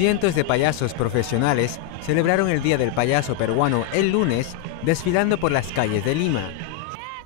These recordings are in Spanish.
Cientos de payasos profesionales celebraron el Día del Payaso peruano el lunes desfilando por las calles de Lima.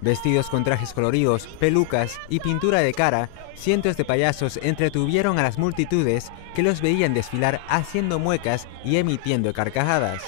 Vestidos con trajes coloridos, pelucas y pintura de cara, cientos de payasos entretuvieron a las multitudes que los veían desfilar haciendo muecas y emitiendo carcajadas.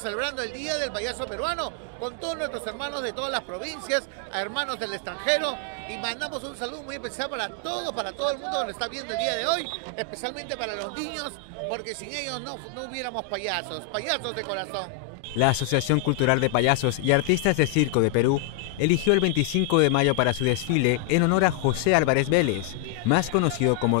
Celebrando el Día del Payaso Peruano con todos nuestros hermanos de todas las provincias, hermanos del extranjero y mandamos un saludo muy especial para todos, para todo el mundo que nos está viendo el día de hoy, especialmente para los niños, porque sin ellos no, no hubiéramos payasos, payasos de corazón. La Asociación Cultural de Payasos y Artistas de Circo de Perú eligió el 25 de mayo para su desfile en honor a José Álvarez Vélez, más conocido como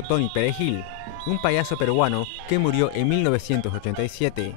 Tony Perejil, un payaso peruano que murió en 1987.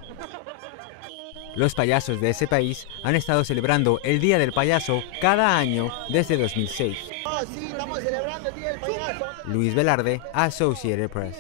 Los payasos de ese país han estado celebrando el Día del Payaso cada año desde 2006. Luis Velarde, Associated Press.